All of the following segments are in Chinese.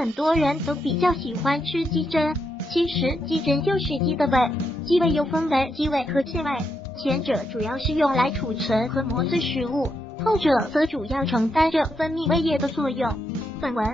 很多人都比较喜欢吃鸡胗，其实鸡胗就是鸡的胃。鸡胃又分为鸡胃和蟹胃，前者主要是用来储存和磨碎食物，后者则主要承担着分泌胃液的作用。本文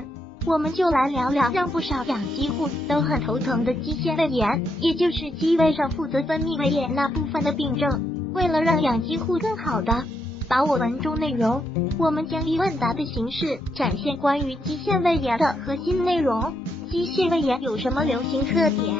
我们就来聊聊让不少养鸡户都很头疼的鸡腺胃炎，也就是鸡胃上负责分泌胃液那部分的病症。为了让养鸡户更好的把握文中内容，我们将以问答的形式展现关于鸡腺胃炎的核心内容。鸡腺胃炎有什么流行特点？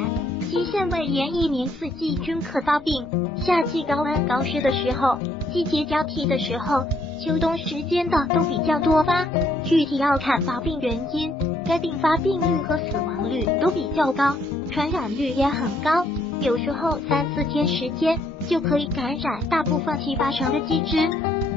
鸡腺胃炎一年四季均可发病，夏季高温高湿的时候，季节交替的时候，秋冬时间的都比较多发。具体要看发病原因，该病发病率和死亡率都比较高，传染率也很高，有时候三四天时间就可以感染大部分七八成的鸡只。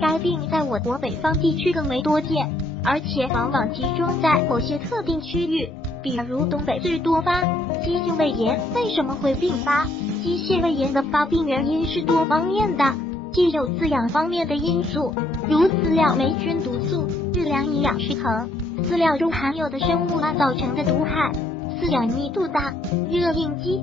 该病在我国北方地区更为多见，而且往往集中在某些特定区域，比如东北最多发。急性胃炎为什么会并发？机械胃炎的发病原因是多方面的，既有滋养方面的因素，如饲料霉菌毒素、日粮营养失衡、饲料中含有的生物胺造成的毒害、饲养密度大、热应激、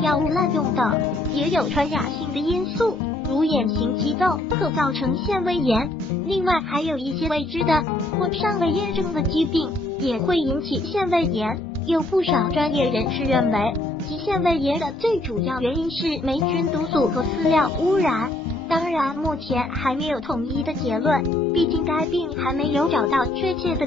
药物滥用等，也有传染性的因素。如眼型鸡痘可造成腺胃炎，另外还有一些未知的或尚未验证的疾病也会引起腺胃炎。有不少专业人士认为，急腺胃炎的最主要原因是霉菌毒素和饲料污染。当然，目前还没有统一的结论，毕竟该病还没有找到确切的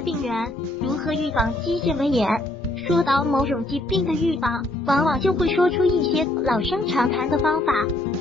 病源。如何预防急腺胃炎？说到某种疾病的预防，往往就会说出一些老生常谈的方法，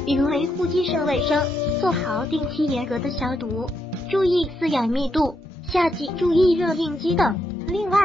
比如维护鸡舍卫生，做好定期严格的消毒，注意饲养密度，夏季注意热应激等。另外，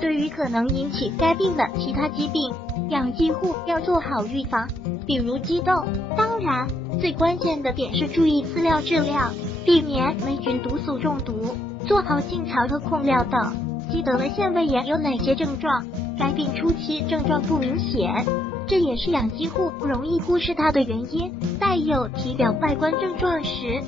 对于可能引起该病的其他疾病，养鸡户要做好预防，比如鸡痘。当然，最关键的点是注意饲料质量，避免霉菌毒素中毒，做好净槽和控料等。鸡得了腺胃炎有哪些症状？该病初期症状不明显，这也是养鸡户不容易忽视它的原因。带有体表外观症状时，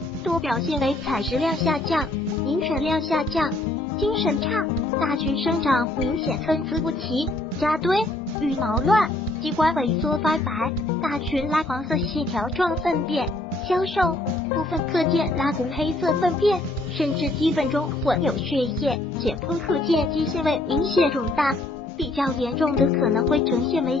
多表现为采食量下降、饮水量下降、精神差、大群生长明显参差不齐、扎堆、羽毛乱、鸡冠萎缩发白、大群拉黄色细条状粪便、消瘦，部分可见拉红黑色粪便，甚至鸡粪中混有血液。解剖可见鸡腺胃明显肿大。比较严重的可能会呈现煤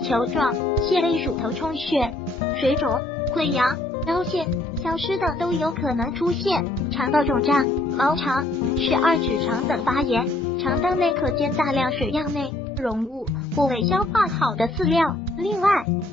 球状、腺类乳头充血、水肿、溃疡、凹陷、消失等都有可能出现。肠道肿胀、毛肠、十二指肠等发炎，肠道内可见大量水样内容物或未消化好的饲料。另外，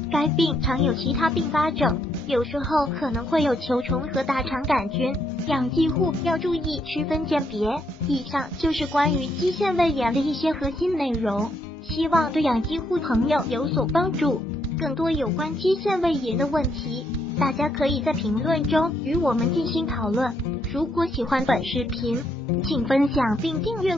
该病常有其他并发症，有时候可能会有球虫和大肠杆菌，养鸡户要注意区分鉴别。以上就是关于鸡腺胃炎的一些核心内容。希望对养鸡户朋友有所帮助。更多有关鸡腺胃炎的问题，大家可以在评论中与我们进行讨论。如果喜欢本视频，请分享并订阅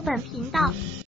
本频道。